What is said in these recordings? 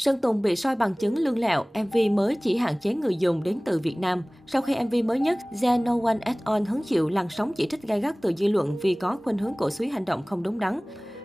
Sơn Tùng bị soi bằng chứng lương lẹo, MV mới chỉ hạn chế người dùng đến từ Việt Nam. Sau khi MV mới nhất, The No One At On hứng chịu làn sóng chỉ trích gay gắt từ dư luận vì có khuynh hướng cổ suý hành động không đúng đắn.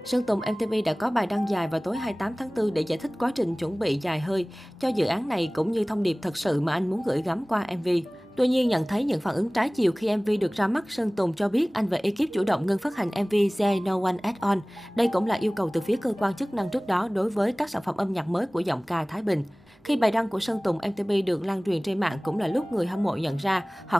Sơn Tùng MTV đã có bài đăng dài vào tối 28 tháng 4 để giải thích quá trình chuẩn bị dài hơi cho dự án này cũng như thông điệp thật sự mà anh muốn gửi gắm qua MV. Tuy nhiên, nhận thấy những phản ứng trái chiều khi MV được ra mắt, Sơn Tùng cho biết anh và ekip chủ động ngưng phát hành MV The No One At On. Đây cũng là yêu cầu từ phía cơ quan chức năng trước đó đối với các sản phẩm âm nhạc mới của giọng ca Thái Bình. Khi bài đăng của Sơn Tùng MTP được lan truyền trên mạng cũng là lúc người hâm mộ nhận ra họ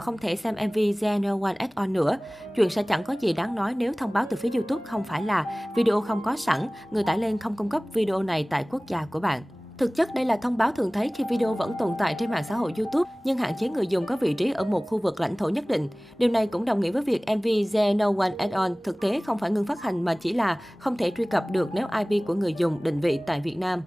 không thể xem MV The No One At On nữa. Chuyện sẽ chẳng có gì đáng nói nếu thông báo từ phía YouTube không phải là video không có sẵn, người tải lên không cung cấp video này tại quốc gia của bạn. Thực chất đây là thông báo thường thấy khi video vẫn tồn tại trên mạng xã hội YouTube nhưng hạn chế người dùng có vị trí ở một khu vực lãnh thổ nhất định. Điều này cũng đồng nghĩa với việc MV There No One At On thực tế không phải ngừng phát hành mà chỉ là không thể truy cập được nếu IP của người dùng định vị tại Việt Nam.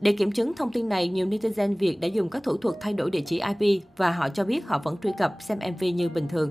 Để kiểm chứng thông tin này, nhiều netizen Việt đã dùng các thủ thuật thay đổi địa chỉ IP và họ cho biết họ vẫn truy cập xem MV như bình thường.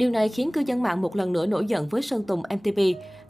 Điều này khiến cư dân mạng một lần nữa nổi giận với Sơn Tùng MTP,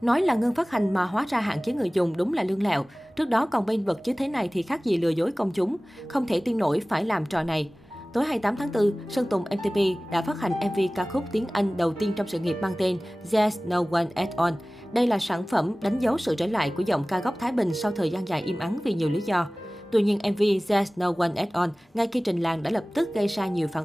nói là ngưng phát hành mà hóa ra hạn chế người dùng đúng là lương lẹo. Trước đó còn bên vật chứ thế này thì khác gì lừa dối công chúng, không thể tin nổi phải làm trò này. Tối 28 tháng 4, Sơn Tùng MTP đã phát hành MV ca khúc tiếng Anh đầu tiên trong sự nghiệp mang tên There's No One At All. Đây là sản phẩm đánh dấu sự trở lại của giọng ca gốc Thái Bình sau thời gian dài im ắng vì nhiều lý do. Tuy nhiên, MV There's No One At On ngay khi trình làng đã lập tức gây ra nhiều phản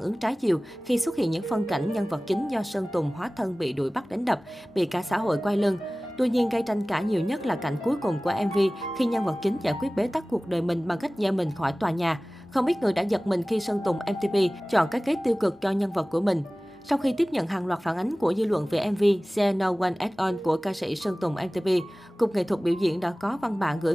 ứng trái chiều khi xuất hiện những phân cảnh nhân vật chính do Sơn Tùng hóa thân bị đuổi bắt đánh đập, bị cả xã hội quay lưng. Tuy nhiên, gây tranh cãi nhiều nhất là cảnh cuối cùng của MV khi nhân vật chính giải quyết bế tắc cuộc đời mình bằng cách gieo mình khỏi tòa nhà. Không ít người đã giật mình khi Sơn Tùng MTP chọn cái kết tiêu cực cho nhân vật của mình. Sau khi tiếp nhận hàng loạt phản ánh của dư luận về MV Say No One At On của ca sĩ Sơn Tùng MTV, Cục Nghệ thuật biểu diễn đã có văn bản gửi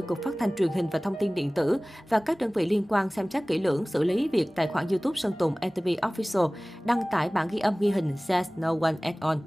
Cục Phát thanh Truyền hình và Thông tin Điện tử và các đơn vị liên quan xem xét kỹ lưỡng xử lý việc tài khoản YouTube Sơn Tùng MTV Official đăng tải bản ghi âm ghi hình Say No One At On.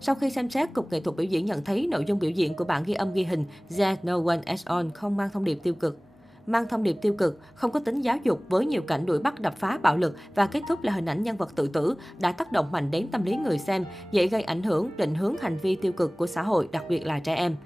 Sau khi xem xét, Cục Nghệ thuật biểu diễn nhận thấy nội dung biểu diễn của bản ghi âm ghi hình There's No One At On không mang thông điệp tiêu cực mang thông điệp tiêu cực, không có tính giáo dục với nhiều cảnh đuổi bắt đập phá bạo lực và kết thúc là hình ảnh nhân vật tự tử đã tác động mạnh đến tâm lý người xem, dễ gây ảnh hưởng, định hướng hành vi tiêu cực của xã hội, đặc biệt là trẻ em.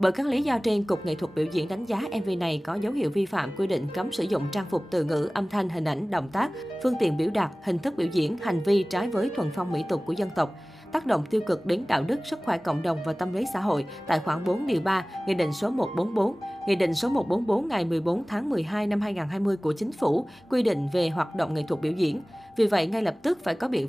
Bởi các lý do trên, Cục Nghệ thuật biểu diễn đánh giá MV này có dấu hiệu vi phạm quy định cấm sử dụng trang phục từ ngữ, âm thanh, hình ảnh, động tác, phương tiện biểu đạt, hình thức biểu diễn, hành vi trái với thuần phong mỹ tục của dân tộc tác động tiêu cực đến đạo đức, sức khỏe cộng đồng và tâm lý xã hội tại khoản 4 điều 3, Nghị định số 144, Nghị định số 144 ngày 14 tháng 12 năm 2020 của Chính phủ quy định về hoạt động nghệ thuật biểu diễn. Vì vậy, ngay lập tức phải có biện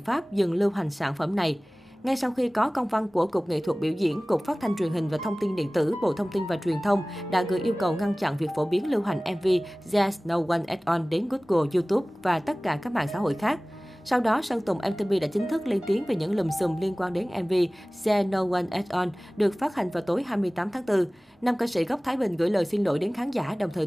pháp dừng lưu hành sản phẩm này. Ngay sau khi có công văn của Cục Nghệ thuật biểu diễn, Cục Phát thanh Truyền hình và Thông tin Điện tử, Bộ Thông tin và Truyền thông đã gửi yêu cầu ngăn chặn việc phổ biến lưu hành MV There's No One At On đến Google, YouTube và tất cả các mạng xã hội khác. Sau đó, Sơn Tùng MTV đã chính thức lên tiếng về những lùm xùm liên quan đến MV Say No One At On được phát hành vào tối 28 tháng 4. Nam ca sĩ gốc Thái Bình gửi lời xin lỗi đến khán giả đồng thời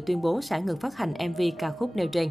tuyên bố sẽ ngừng phát hành MV ca khúc nêu trên.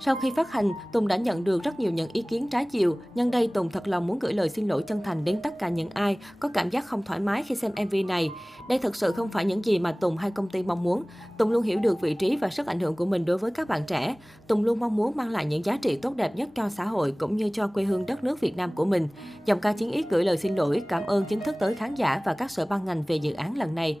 Sau khi phát hành, Tùng đã nhận được rất nhiều những ý kiến trái chiều. Nhân đây, Tùng thật lòng muốn gửi lời xin lỗi chân thành đến tất cả những ai có cảm giác không thoải mái khi xem MV này. Đây thật sự không phải những gì mà Tùng hay công ty mong muốn. Tùng luôn hiểu được vị trí và sức ảnh hưởng của mình đối với các bạn trẻ. Tùng luôn mong muốn mang lại những giá trị tốt đẹp nhất cho xã hội cũng như cho quê hương đất nước Việt Nam của mình. Dòng ca chiến ý gửi lời xin lỗi, cảm ơn chính thức tới khán giả và các sở ban ngành về dự án lần này.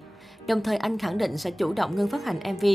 Đồng thời anh khẳng định sẽ chủ động ngưng phát hành MV.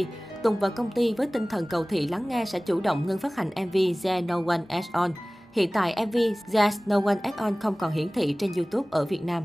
Tùng và công ty với tinh thần cầu thị lắng nghe sẽ chủ động ngưng phát hành MV There No One As On. Hiện tại MV There's No One As On không còn hiển thị trên YouTube ở Việt Nam.